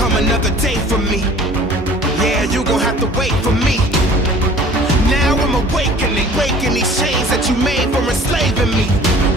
come another day for me. Yeah, you gon' have to wait for me. Now I'm awakening, breaking these chains that you made for enslaving me.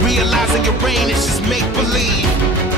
Realizing your reign is just make believe.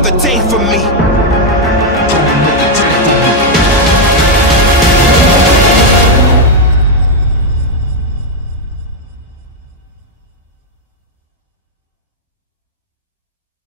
another day for me.